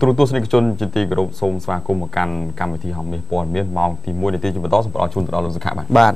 ទូរទស្សនិកជនជាទីគោរពសូមស្វាគមន៍មកកាន់កម្មវិធីហំមាសព័ត៌មានម៉ោងទី1នាទីជាបន្តសូមផ្ដល់ជូនទៅដល់លោកសុខាបាទបាទ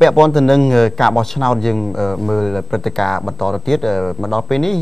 ពាក់ព័ន្ធទៅនឹងការបោះឆ្នោតយើងមើលព្រឹត្តិការណ៍បន្តទៅទៀតមកដល់ពេលនេះ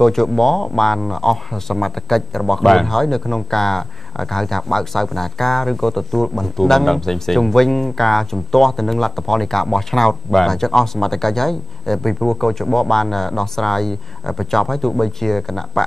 កោជបបានអស់សមត្ថកិច្ចរបស់ខ្លួនហើយនៅក្នុងការគេហៅថាបើកសៅបណ្ណាការឬក៏ទទួលបន្ទុំជំវិញការជំទាស់ទៅនឹងលទ្ធផលនៃការបោះឆ្នោតបាទអញ្ចឹងអស់សមត្ថកិច្ចហើយពីព្រោះកោជបបានដោះស្រាយបញ្ចប់ហើយទោះបីជាគណៈបក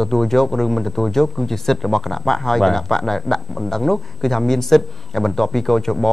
ទទួលយកឬមិនទទួលយកគឺជាសិទ្ធិរបស់គណៈបកហើយគណៈបកដែលដាក់បណ្ដឹងនោះគឺថាមានសិទ្ធិបន្ទាប់ពីកោជប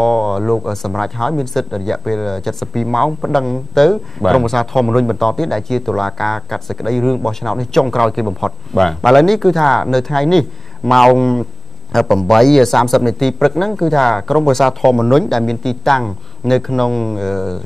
លោកសម្រាប់ហើយមានសិទ្ធិរយៈពេល72ម៉ោងប្តឹងទៅក្រមប្រសាធម្មនុញ្ញបន្តទៀតដែលជាតុលាការកាត់សេចក្តីរឿងបោះឆ្នោតនេះចុងក្រោយគេបំផុតបាទឥឡូវនេះគឺថានៅថ្ងៃនេះម៉ោង 8:30នាទីព្រឹកហ្នឹងគឺថាក្រមប្រសាធម្មនុញ្ញដែលមានទីតាំងនៅក្នុង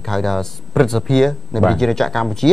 គេហៅថាព្រឹទ្ធសភានៃប្រជាជាតិកម្ពុជា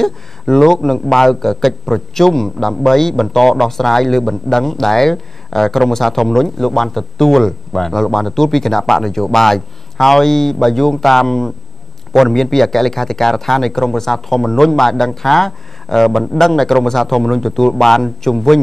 លោកនឹងបើកកិច្ចប្រជុំដើម្បីបន្តដោះស្រាយលើបណ្ដឹងដែលក្រមប្រសាធម្មនុញ្ញលោកបានទទួលលោកបានទទួលពីគណៈបកនយោបាយហើយបើយោងតាមព័ត៌មានពីអគ្គលេខាធិការដ្ឋាននៃក្រមប្រសាធម្មនុញ្ញបានដឹងថាបណ្ដឹងដែលក្រមប្រសាធម្មនុញ្ញទទួលបានជំវិញ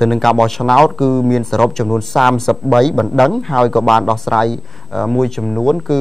ទៅនឹងការបោះឆ្នោតគឺមានសរុបចំនួន33បណ្ដឹងហើយក៏បានដោះស្រាយមួយចំនួនគឺ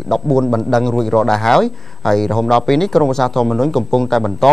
14បណ្ដឹងរួចរាល់ដែរហើយហើយរហូតដល់ពេលនេះក្រមប្រសាធម្មនុញ្ញកំពុងតែបន្ត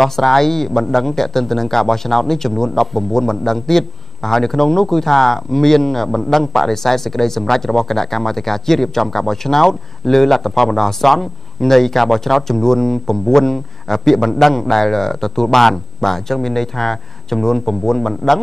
ដោះស្រាយបណ្ដឹងទាក់ទិនទៅនឹងការបោះឆ្នោតនេះចំនួន19បណ្ដឹងទៀត ហើយនៅក្នុងនោះគឺថាមានបណ្ដឹងបដិសេធសេចក្តីសម្រេចរបស់គណៈកម្មាធិការជាតិរៀបចំការបោះឆ្នោតលើលទ្ធផលបណ្ដោះអាសន្ននៃការបោះឆ្នោតចំនួន9ពាក្យបណ្ដឹងដែលទទួលបានបាទអញ្ចឹងមានន័យថាចំនួន9បណ្ដឹង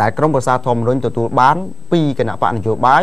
ដែលក្រមប្រសាធម្មនុញ្ញទទួលបានពីគណៈបកនយោបាយ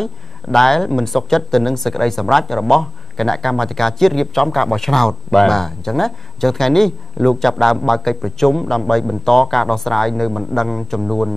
ដែលមិនសុខចិត្តទៅនឹងសេចក្តីសម្រេចរបស់ គណៈកម្មាធិការជាតិរៀបចំការបោះឆ្នោតបាទអញ្ចឹងណាអញ្ចឹងថ្ងៃនេះលោកចាប់ដើមបើកកិច្ចប្រជុំដើម្បីបន្តការដោះស្រាយនៅបណ្ដឹងចំនួន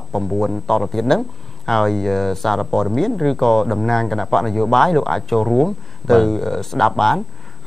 19តទៅទៀតហ្នឹងហើយសារព័ត៌មានឬក៏តំណាងគណៈបកនយោបាយលោកអាចចូលរួមទៅស្ដាប់បាន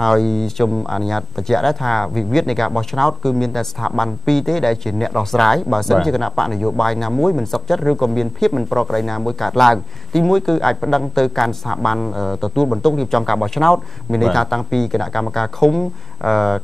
ហើយខ្ញុំអនុញ្ញាតបញ្ជាក់ដែរថាវិវាទនៃការបោះឆ្នោតគឺមានតែស្ថាប័នពីរទេដែលជាអ្នកដោះស្រាយបើសិនជាគណៈបកនយោបាយណាមួយមិនសុខចិត្តឬក៏មានភាពមិនប្រក្រតីណាមួយកើតឡើងទីមួយគឺអាចប្តឹងទៅកាន់ស្ថាប័នទទួលបន្ទុករៀបចំការបោះឆ្នោតមានន័យថាតាំងពីគណៈកម្មការឃុំ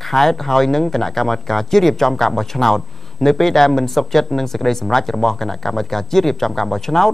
ខេត្តហើយនឹងគណៈកម្មការជាតិរៀបចំការបោះឆ្នោត នៅពេលដែលមិនសុខចិត្តនឹងសេចក្តីសម្រេចរបស់គណៈកម្មាធិការជាតិរៀបចំការបោះឆ្នោត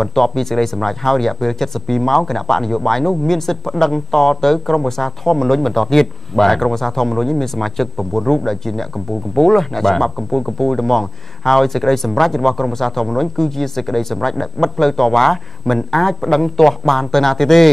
បន្ទាប់ពីសេចក្តីសម្រេចហើយរយៈពេល72ម៉ោងគណៈបកនយោបាយនោះមានសិទ្ធិប្តឹងតទៅក្រមប្រសាធម្មនុញ្ញបន្តទៀតតែក្រមប្រសាធម្មនុញ្ញនេះមានសមាជិក9រូបដែលជាអ្នកកម្ពុជាកម្ពុជាអ្នកច្បាប់កម្ពុជាកម្ពុជាត្មងហើយសេចក្តីសម្រេចរបស់ក្រមប្រសាធម្មនុញ្ញគឺជាសេចក្តីសម្រេចដែលបិទផ្លូវតវ៉ាមិនអាចប្តឹងទាស់បានទៅណាទៀតទេ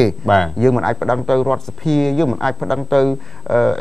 យើងមិនអាចប្តឹងទៅរដ្ឋសភាយើងមិនអាចប្តឹងទៅ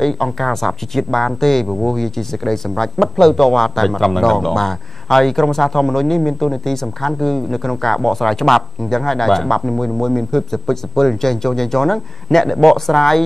អីអង្គការសហជីវជាតិបានទេព្រោះវាជាសេចក្តីសម្រេចបិទផ្លូវតវ៉ាតែម្ដងបាទហើយក្រមសាធម្មនុញ្ញនេះមានតួនាទីសំខាន់គឺនៅក្នុងការបកស្រាយច្បាប់អញ្ចឹងហើយដែលច្បាប់នីមួយៗមានភាពសពិចសពិលអញ្ចឹងចុះចេញចុះហ្នឹងអ្នកដែលបកស្រាយ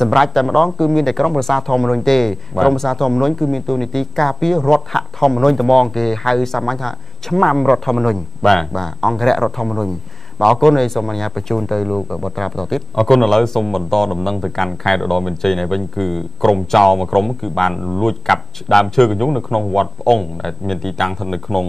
សម្រាប់តែម្ដងគឺមានតែក្រមប្រសាធម្មនុញ្ញទេក្រមប្រសាធម្មនុញ្ញគឺមានតួនាទីការពាររដ្ឋធម្មនុញ្ញត្មងគេហៅសាមញ្ញថាឆ្មាំរដ្ឋធម្មនុញ្ញបាទបាទអង្គរៈរដ្ឋធម្មនុញ្ញ បាទអរគុណហើយសូមអនុញ្ញាតបញ្ជូនទៅលោកបត្រាបន្តទៀតអរគុណឥឡូវសូមបន្តដំណឹងទៅកាន់ខេត្តឧត្តរមានជ័យនេះវិញគឺក្រមចោលមួយក្រុមគឺបានលួចកាប់ដើមឈើកញ្ញុងនៅក្នុងវត្តប្អុងដែលមានទីតាំងស្ថិតនៅក្នុង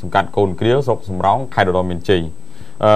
សង្កាត់កូនគ្រាវស្រុកសំរោងខេត្តឧត្តរមានជ័យអឺ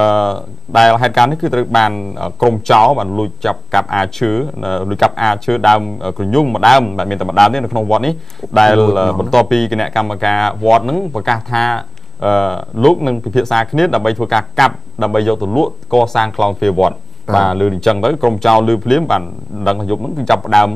ដែលហេតុការណ៍នេះគឺត្រូវបានក្រមចោបានលួចចាប់កាប់អាឈើលួចកាប់អាឈើដើមក្រញូងមួយដើមបាទមានតែមួយដើមទេនៅក្នុងវត្តនេះដែលបន្ទាប់ពីគណៈកម្មការវត្តនឹងប្រកាសថាអឺ លោកនឹងពិភាក្សាគ្នាដើម្បីធ្វើការកាប់ដើម្បីយកទៅលក់កសាងខ្លងទ្វារវត្តបាទលឺអញ្ចឹងទៅក្រុមចៅលឺភ្លាមបានដឹងថាយប់ហ្នឹងគឺចាប់ផ្ដើម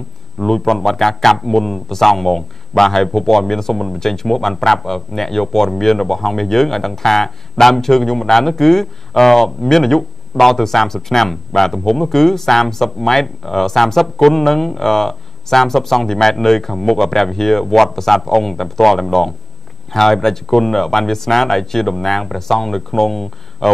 លួចប្រន់បត្តិការកាប់មុនប្រសងហ្មងបាទហើយពលព័ត៌មានសុំមិនបញ្ចេញឈ្មោះបានប្រាប់អ្នកយកព័ត៌មានរបស់ហងមាសយើងឲ្យដឹងថាដើមឈើកញ្ញុំម្ដើមនោះគឺមានអាយុដល់ទៅ30ឆ្នាំ បាទទំហំនោះគឺ30ម៉ែត្រ30គុណនឹង30សង់ទីម៉ែត្រនៅខាងមុខព្រះវិហារវត្តប្រាសាទប្អុងតែផ្ទាល់តែម្ដង ហើយព្រះជគុណបានវាសនាដែលជាតំណាងព្រះសង្ឃនៅក្នុង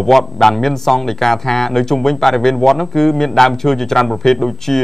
វត្តបានមានសង្ឃដីកាថានៅជុំវិញបរិវេណវត្តនោះគឺមានដើមឈើជាច្រើនប្រភេទដូចជា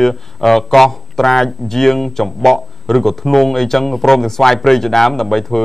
កោះត្រាចយាងចំបក់ ឬក៏ធ្នងអីចឹងព្រមទាំងស្វាយព្រៃជាដើមដើម្បីធ្វើ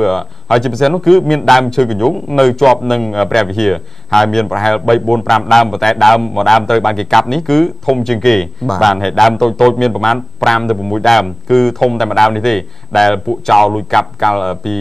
ហើយជាពិសេសនោះគឺមានដើមឈើកញ្ញុងនៅជាប់នឹងព្រះវិហារហើយមានប្រហែល3 4 5ដើមប៉ុន្តែដើមមួយដើមត្រូវបានគេកាប់នេះគឺធំជាងគេបាទហើយដើមតូចតូចមានប្រហែល5ទៅ6ដើមគឺធំតែមួយដើមនេះទេដែលពួកចោលលួចកាប់កាលពី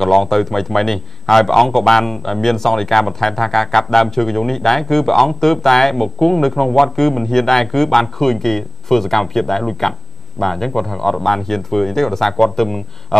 កន្លងទៅថ្មីថ្មីនេះហើយព្រះអង្គក៏បានមានសង្ឃដីកាបន្ថែមថាការកាប់ដើមឈើកញ្ញុងនេះដែរគឺព្រះអង្គទើបតែមកគង់នៅក្នុងវត្តគឺមិនហ៊ានដែរគឺបានឃើញគេធ្វើសកម្មភាពដែរលួចកាប់ បាទអញ្ចឹងគាត់ថាអត់បានហ៊ានធ្វើអីទេគាត់ដោយសារគាត់ទឹម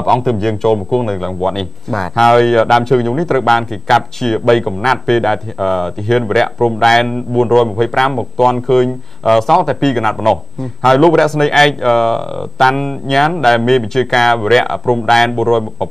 ព្រះអង្គទឹមយើងចូលមកគង់នៅឡើងវត្តនេះហើយដើមឈើកញ្ញុងនេះត្រូវបានគេកាត់ជា3កំណាត់ពេលដែលទាហានវរៈព្រំដែន425មកទាន់ឃើញសល់តែ2កំណាត់ប៉ុណ្ណោះហើយលោកវរៈស្នេហ៍ឯកតាន់ញ៉ានដែលមេបញ្ជាការវរៈព្រំដែន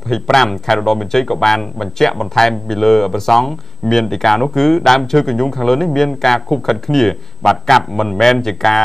425ខេត្តរតនបញ្ជ័យក៏បានបញ្ជាក់បន្ថែមពីលើប្រសង់មានទីការនោះគឺដើមឈើកញ្ញុងខាងលើនេះមានការខុបខិតគ្នាបាទកាប់មិនមែនជាការ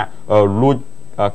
លួច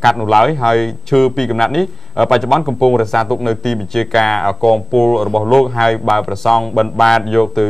កាត់នោះឡើយហើយឈើពីកំណាត់នេះបច្ចុប្បន្នកំពុងរក្សាទុកនៅទីបញ្ជាការកងពលរបស់លោកហើយបើប្រសង់បិណ្ឌបាតយកទៅ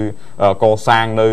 កសាងនៅ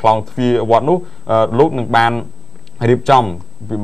ខ្លងទ្វារវត្តនោះលោកនឹងបានរៀបចំ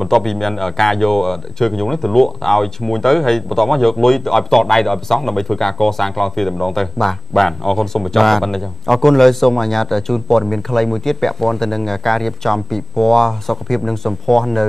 បន្ទាប់ពីមានការយកជើងកញ្ញុងនេះទៅលក់ទៅឲ្យឈ្មួញទៅហើយបន្ទាប់មកយកលុយទៅឲ្យផ្ទាល់ដៃទៅឲ្យប្រសងដើម្បីធ្វើការកសាងក្លោងទ្វារតែម្ដងទៅបាទបាទអរគុណសូមបញ្ចប់ប៉ុណ្ណឹងចុះអរគុណលើសូមអនុញ្ញាតជូនព័ត៌មានខ្លីមួយទៀតពាក់ព័ន្ធទៅនឹងការរៀបចំពិព័រណ៍សុខភាពនិងសម្ផស្សនៅ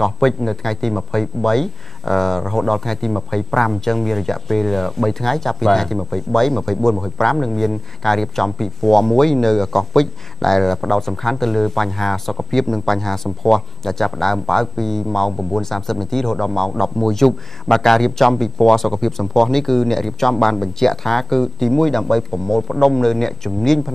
កោះពេជ្រនៅថ្ងៃទី23រហូតដល់ថ្ងៃទី25អញ្ចឹងមានរយៈពេល3ថ្ងៃចាប់ពីថ្ងៃទី23 24 25នឹងមានការរៀបចំពិព័រណ៍មួយនៅកោះពេជ្រដែលផ្ដោតសំខាន់ទៅលើបញ្ហាសុខភាពនិងបញ្ហាសម្ផស្សដែលចាប់ផ្ដើមបើកពីម៉ោង9:30នាទីរហូតដល់ម៉ោង11យប់បាទការរៀបចំពិព័រណ៍សុខភាពសម្ផស្សនេះគឺអ្នករៀបចំបានបញ្ជាក់ថាគឺទី1ដើម្បីប្រមូលផ្ដុំនៅអ្នកជំនាញផ្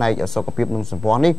នែកសុខភាពនិងសម្ផស្សនេះ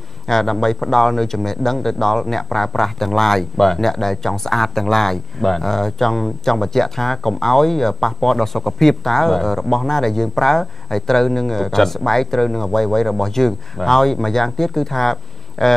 ដើម្បីផ្ដល់នៅចំណេះដឹងទៅដល់អ្នកប្រើប្រាស់ទាំងឡាយអ្នកដែលចង់ស្អាតទាំងឡាយចង់ចង់បញ្ជាក់ថាកុំឲ្យប៉ះពាល់ដល់សុខភាពតើរបស់ណាដែលយើងប្រើហើយត្រូវនឹងការស្បែកត្រូវនឹងអ្វីអ្វីរបស់យើងហើយមួយយ៉ាងទៀតគឺថាអឺ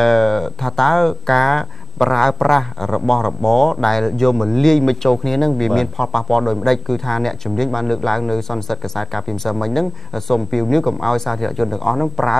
ថាតើការ ប្រើប្រាស់របស់របរដែលយកមកលាយមកចូលគ្នានឹងវាមានផលប៉ះពាល់ដោយម្ដេចគឺថាអ្នកជំនាញបានលើកឡើងនៅសន្និសីទកសែតការពីម្សិលមិញហ្នឹងសូមពីវនេះកុំឲ្យសាធារណជនទាំងអស់ហ្នឹងប្រើ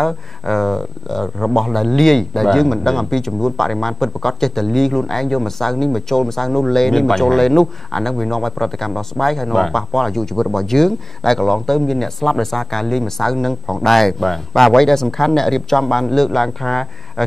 របស់ដែលលាយដែលយើងមិនដឹងអំពីចំនួនបរិមាណពិតប្រាកដចេះតែលាយខ្លួនឯងយកម្សៅនេះមកចូលម្សៅនោះលេនេះមកចូលលេនោះអាហ្នឹងវានាំឲ្យប្រតិកម្មដល់ស្បែកហើយនាំប៉ះពាល់អាយុជីវិតរបស់យើងដែលកន្លងទៅមានអ្នកស្លាប់ដោយសារការលាយម្សៅនឹងផងដែរបាទអ្វីដែលសំខាន់អ្នករៀបចំបានលើកឡើងថា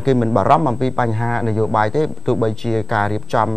គេមិនបារម្ភអំពីបញ្ហានយោបាយទេទោះបីជាការរៀបចំ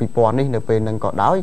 ពិព័រណ៍នេះនៅពេលនឹងក៏ដោយ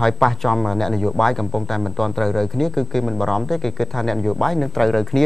ហើយប៉ះចំអ្នកនយោបាយកំពុងតែមិនទាន់ត្រូវរើគ្នាគឺគេមិនបារម្ភទេគេគិតថាអ្នកនយោបាយនឹងត្រូវរើគ្នា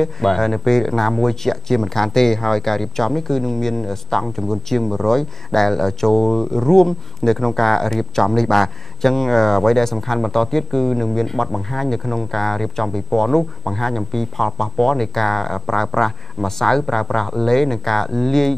នៅពេលណាមួយជាជាមិនខានទេហើយការរៀបចំនេះគឺនឹងមានស្តង់ចំនួនជាង100ដែលចូលរួមនៅក្នុងការរៀបចំនេះបាទអញ្ចឹងអ្វីដែលសំខាន់បន្តទៀតគឺនឹងមានបទបង្ហាញនៅក្នុងការរៀបចំពិព័រណ៍នោះបង្ហាញអំពីផលប៉ះពាល់នៃការប្រើប្រាស់ម្សៅប្រើប្រាស់លេនិងការលាយ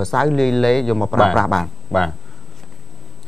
ម្សៅលាយលេយកមកប្រើប្រាស់បាទបាទ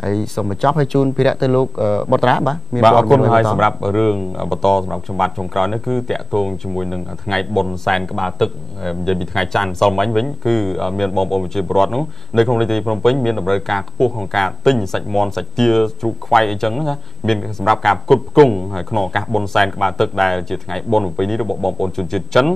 ហើយសូមបញ្ចប់ឲ្យជូនភិរៈទៅលោកបុត្រាបាទមានបាទអរគុណហើយសម្រាប់រឿងបន្តសម្រាប់ខ្ញុំបាទចុងក្រោយនេះគឺតាក់ទងជាមួយនឹងថ្ងៃបុណ្យសែនក្បាលទឹកនិយាយពីថ្ងៃច័ន្ទម្សិលមិញវិញគឺមានបងប្អូនប្រជាពលរដ្ឋនោះនៅក្នុងរាជធានីភ្នំពេញមានតម្រូវការខ្ពស់ក្នុងការទិញសាច់មាន់សាច់ទាជ្រូកខ្វៃអីចឹងណាមានសម្រាប់ការផ្គត់ផ្គង់ក្នុងឱកាសបុណ្យសែនក្បាលទឹកដែលជាថ្ងៃបុណ្យប្រពៃណីរបស់បងប្អូនជនជាតិចិន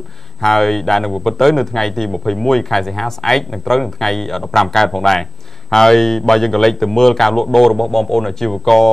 ហើយដែលនឹងពិតទៅនៅថ្ងៃទី21ខែសីហាស្អែកនឹងត្រូវនឹងថ្ងៃ15កើតផងដែរ ហើយបើយើងក៏លេចទៅមើលការលក់ដូររបស់បងប្អូនអាជីវករ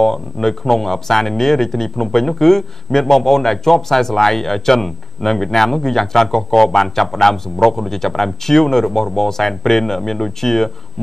នៅក្នុងផ្សារនានារាជធានីភ្នំពេញនោះគឺមានបងប្អូនដែលជាប់ខ្សែស្រឡាយចិននិងវៀតណាមនោះគឺយ៉ាងច្រើនកុះកបានចាប់ផ្ដើមសម្រុកដូចជាចាប់ផ្ដើមជាវនៅរបស់របរសែនព្រិនមានដូចជា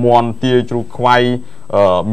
មន់ទាជ្រូកខ្វៃ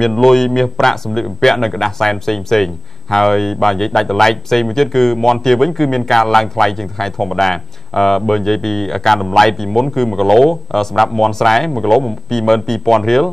មានលុយមាសប្រាក់សម្លៀកបំពាក់និងกระดาษសែនផ្សេងផ្សេងហើយបើនិយាយដាច់តម្លៃផ្សេងមួយទៀតគឺមន់ទាវិញគឺមានការឡើងថ្លៃជាងថ្ងៃធម្មតាបើនិយាយពីការតម្លៃពីមុនគឺ1គីឡូសម្រាប់មន់ស្រែ1គីឡូ22000រៀល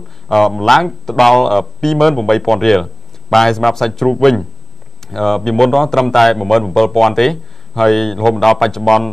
ឡើងទៅដល់28000រៀលបាទសម្រាប់សាច់ជ្រូកវិញពីមុនត្រឹមតែ17000ទេហើយរហូតដល់បច្ចុប្បន្ន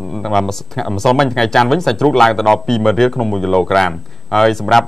ម្សិលមិញថ្ងៃច័ន្ទវិញសាច់ជ្រូកឡើងទៅដល់20000រៀលក្នុង1គីឡូក្រាមហើយសម្រាប់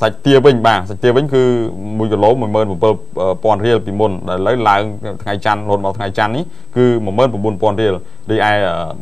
សាច់ទាវិញបាទសាច់ទាវិញគឺ1គីឡូ17000រៀលពីមុនដែលឥឡូវឡើងថ្ងៃច័ន្ទរហូតមកថ្ងៃច័ន្ទនេះគឺ19000រៀលដូចឯ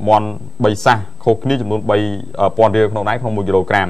មន់3សះខុសគ្នាចំនួន3000រៀលក្នុងដែរក្នុង1គីឡូក្រាម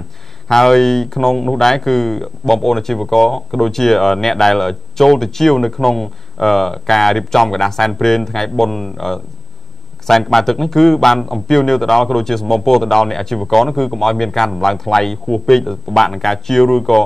ហើយក្នុងនោះដែរគឺបងប្អូនអាជីវករក៏ដូចជាអ្នកដែលចូលទៅជាវនៅក្នុងការរៀបចំกระดาษសែនព្រេនថ្ងៃបុណ្យ សែនក្បាលទឹកនេះគឺបានអំពាវនាវទៅដល់ក៏ដូចជាសំណពរទៅដល់អ្នកអាជីវករនោះគឺកុំឲ្យមានការដំឡើងថ្លៃហួសពេកពិបាកនឹងការជាវឬក៏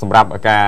សម្រាប់ការ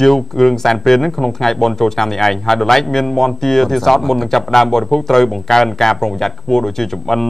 ជាវគ្រឿងសែនព្រេននឹងក្នុងថ្ងៃបុណ្យចូលឆ្នាំនេះឯងហើយដល់ឡែកមានមន្ទាទីសោតមុននឹងចាប់ផ្ដើមបរិភោគត្រូវបង្កើនការប្រុងប្រយ័ត្នខ្ពស់ដូចជាចំអិន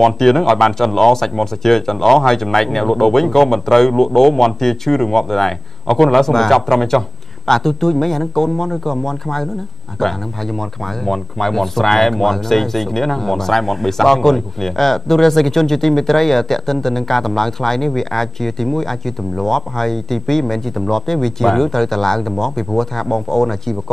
មន្ទានឹងឲ្យបានឆ្អិនល្អសាច់មន់សាច់ជ្រាឆ្អិនល្អហើយចំណែកអ្នកលក់ដូរវិញក៏មិនត្រូវលក់ដូរមន្ទាឈឺឬងាប់ទៅដែរអរគុណឥឡូវសូមបញ្ចប់ត្រឹមនេះចុះបាទទូទូចមិញអានឹងកូនមន់ឬក៏មន់ខ្មៅនោះណាអាកន្លែងហ្នឹងប្រហែលជាមន់ខ្មៅមន់ខ្មៅមន់ស្រែមន់ផ្សេងផ្សេងគ្នាណាមន់ស្រែមន់បេសាបាទគុណគ្នាអឺទូរទស្សនិកជនជាទីមេត្រីអឺតេតិនទៅនឹងការតម្លើងថ្លៃនេះវាអាចជាទី1អាចជាទម្លាប់ហើយទី2មិនមែនជាទម្លាប់ទេវាជាបាទរឿងត្រូវតឡើងត្មងពីព្រោះថាបងប្អូនអាជីវក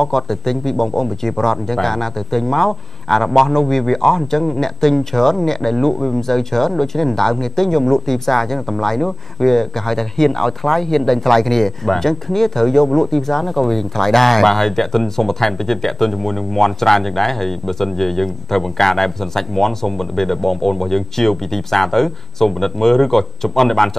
រគាត់ទៅទិញពីបងប្អូនប្រជាពលរដ្ឋអញ្ចឹងបាទកាលណាទៅទិញមកអារបស់នោះវាវាអស់អញ្ចឹងអ្នកទិញច្រើនអ្នកដែលលក់វាមិនសូវច្រើនដូច្នេះដណ្ដើមគ្នាទិញយកមកលក់ទីផ្សារអញ្ចឹងតម្លៃនោះវាគេហៅថាហ៊ានឲ្យថ្លៃហ៊ានដេញថ្លៃគ្នាបាទអញ្ចឹងគ្នាត្រូវយកមកលក់ទីផ្សារហ្នឹងក៏វាថ្លៃដែរបាទហើយតាក់ទិនសូមបន្ថែមតិចទៀតតាក់ទិនជាមួយនឹងមន់ច្រើនយ៉ាងដែរហើយបើសិនជាយើងត្រូវបង្ការដែរបើសិនសាច់មន់សូមបន្ទាបដល់បងប្អូនរបស់យើងជាវពីទីផ្សារទៅសូមពិនិត្យមើលឬក៏ចំអិនឲ្យបានឆ្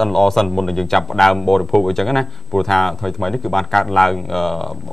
អិនល្អសិនមុននឹងយើងចាប់ផ្ដើមបរិភោគអីចឹងណាព្រោះថាថ្មីថ្មីនេះគឺបានកើតឡើងអឺ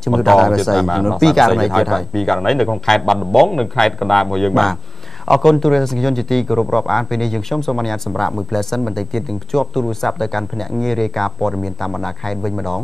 ជំងឺដង្ហើមផ្សេងបាទចំនួនពីរករណីទៀតហើយពីរករណីនៅក្នុងខេត្តបាត់ដំបងនិងខេត្តកណ្ដាលរបស់យើងបាទបាទអរគុណទូរទស្សនិកជនជាទីគោរពរាប់អានពេលនេះយើងខ្ញុំសូមអនុញ្ញាតសម្រាប់មួយផ្លែសិនបន្តិចទៀតនឹងភ្ជាប់ទូរស័ព្ទទៅកាន់ភ្នាក់ងាររាយការណ៍ព័ត៌មានតាមបណ្ដាខេត្តវិញម្ដង